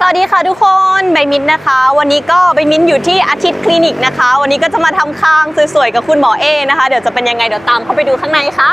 สวัสดีค่ะทุกคนใบมิ้นท์นะคะ วันนี้ก็ใบมิ้นท์อยู่ที่อาทิตย์คลินิกนะคะ วันนี้ก็จะมาทำคางสวยๆกับคุณหมอเอนะคะ เดี๋ยวจะเป็นยังไงเดี๋ยวตามเข้าไปดูข้างในค่ะ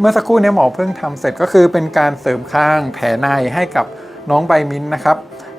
เมื่อสักครู่เนี้หมอเพิ่งทำเสร็จก็คือเป็นการเสริมข้างแผลในให้กับน้องใบมิ้นท์นะครับ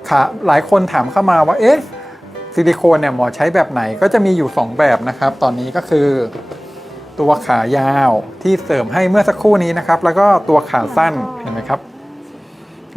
ขาหลายคนถามเข้ามาว่าเอ๊ะซิลิโคนเนี่ยหมอใช้แบบไหนก็จะมีอยู่ 2 แบบนะครับ ตอนนี้ก็คือตัวขายาวที่เสริมให้เมื่อสักครู่นี้นะครับ แล้วก็ตัวขาสั้นเห็นไหมครับ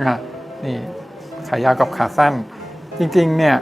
อะนี่ขายาวกับขาสั้น จริงๆเนี่ย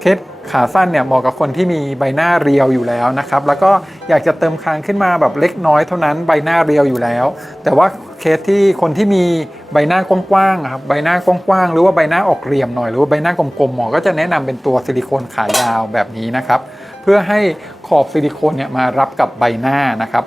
เคส ขาสั้นเนี่ยเหมาะกับคนที่มีใบหน้าเรียวอยู่แล้วนะครับ แล้วก็อยากจะเติมคางขึ้นมาแบบเล็กน้อยเท่านั้นใบหน้าเรียวอยู่แล้ว แต่ว่าเคสที่คนที่มีใบหน้ากว้างๆครับใบหน้ากว้างๆหรือว่าใบหน้าออกเรียมหน่อยหรือว่าใบหน้ากลมๆหมอก็จะแนะนำเป็นตัวซิลิโคนขายาวแบบนี้นะครับ เพื่อให้ขอบซิลิโคนเนี่ยมารับกับใบหน้านะครับ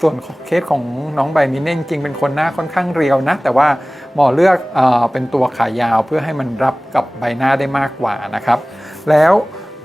ส่วนเคสของน้องใบมินเน่จริงเป็นคนหน้าค่อนข้างเรียวนะ แต่ว่าหมอเลือกเอเป็นตัวขายาวเพื่อให้มันรับกับใบหน้าได้มากกว่านะครับ แล้ว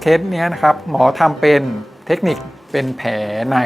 เคสเนี้ยนะครับหมอทำเป็นเทคนิคเป็นแผลใน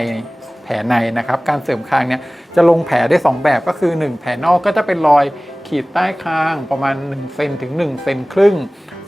แผลในนะครับ การเสริมคางเนี่ยจะลงแผลได้ 2 แบบก็คือ 1 แผลนอกก็จะเป็นรอยขีดใต้คางประมาณ1เซนถึง1เซนครึ่ง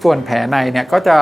ส่วนแผลในเนี่ยก็จะ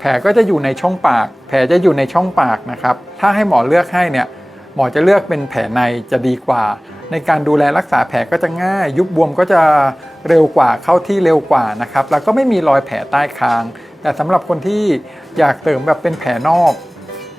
แผลก็จะอยู่ในช่องปาก แผลจะอยู่ในช่องปากนะครับ ถ้าให้หมอเลือกให้เนี่ยหมอจะเลือกเป็นแผลในจะดีกว่า ในการดูแลรักษาแผลก็จะง่าย ยุบบวมก็จะเร็วกว่าเข้าที่เร็วกว่านะครับแล้วก็ไม่มีรอยแผลใต้คาง แต่สำหรับคนที่อยากเสริมแบบเป็นแผลนอก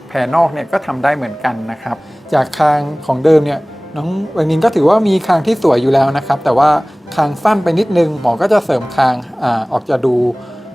แผลนอกเนี่ยก็ทำได้เหมือนกันนะครับ จากคางของเดิมเนี่ยน้องเวนินก็ถือว่ามีคางที่สวยอยู่แล้วนะครับ แต่ว่าคางสั้นไปนิดนึงหมอก็จะเสริมคางอาออกจะดู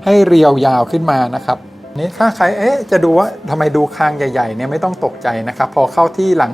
ให้เรียวยาวขึ้นมานะครับนี่ถ้าใครเอ๊ะจะดูว่าทำไมดูคางใหญ่ๆเนี่ยไม่ต้องตกใจนะครับ พอเข้าที่หลัง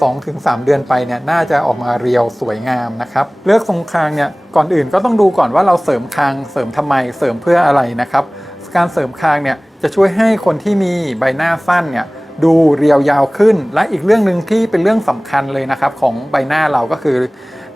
2-3 เดือนไปเนี่ยน่าจะออกมาเรียวสวยงามนะครับ เลือกทรงคางเนี่ยก่อนอื่นก็ต้องดูก่อนว่าเราเสริมคางเสริมทำไมเสริมเพื่ออะไรนะครับ การเสริมคางเนี่ยจะช่วยให้คนที่มีใบหน้าสั้นเนี่ยดูเรียวยาวขึ้น และอีกเรื่องหนึ่งที่เป็นเรื่องสำคัญเลยนะครับของใบหน้าเราก็คือ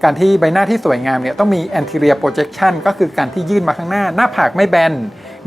การที่ใบหน้าที่สวยงามเนี่ยต้องมี anterior projection ก็คือการที่ยื่นมาข้างหน้า หน้าผากไม่แบน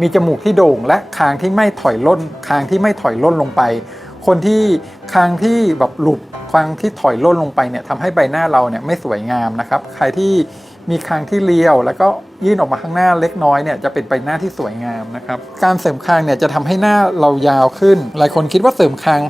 มีจมูกที่โด่ง และคางที่ไม่ถอยล่นคางที่ไม่ถอยล่นลงไป คนที่คางที่แบบหลุดคางที่ถอยล่นลงไปเนี่ยทำให้ใบหน้าเราเนี่ยไม่สวยงามนะครับ ใครที่มีคางที่เรียว แล้วก็ยื่นออกมาข้างหน้าเล็กน้อยเนี่ยจะเป็นใบหน้าที่สวยงามนะครับ การเสริมคางเนี่ยจะทำให้หน้าเรายาวขึ้น หลายคนคิดว่าเสริมคาง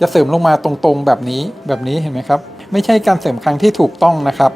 จะเสริมลงมาตรงๆแบบนี้แบบนี้เห็นไหมครับ ไม่ใช่การเสริมคางที่ถูกต้องนะครับ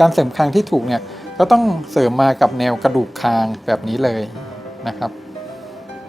การเสริมคางที่ถูกเนี่ยก็ต้องเสริมมากับแนวกระดูกคางแบบนี้เลยนะครับ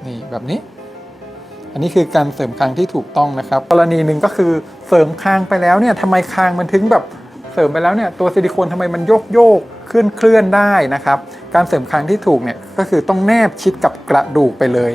นี่แบบนี้ อันนี้คือการเสริมคางที่ถูกต้องนะครับ กรณีหนึ่งก็คือเสริมคางไปแล้วเนี่ยทำไมคางมันถึงแบบเสริมไปแล้วเนี่ยตัวซิลิโคนทำไมมันโยกโยกเคลื่อนเคลื่อนได้นะครับ การเสริมคางที่ถูกเนี่ยก็คือต้องแนบชิดกับกระดูกไปเลย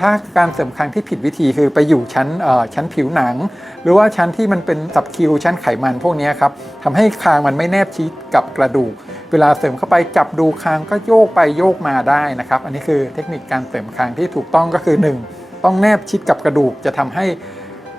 ถ้าการเสริมคางที่ผิดวิธีคือไปอยู่ชั้นเอ่อชั้นผิวหนัง หรือว่าชั้นที่มันเป็นสับคิวชั้นไขมันพวกนี้ครับทำให้คางมันไม่แนบชิดกับกระดูก เวลาเสริมเข้าไปจับดูคางก็โยกไปโยกมาได้นะครับ อันนี้คือเทคนิคการเสริมคางที่ถูกต้องก็คือ 1 ต้องแนบชิดกับกระดูกจะทำให้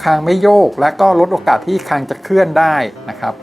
คางไม่โยก และก็ลดโอกาสที่คางจะเคลื่อนได้นะครับ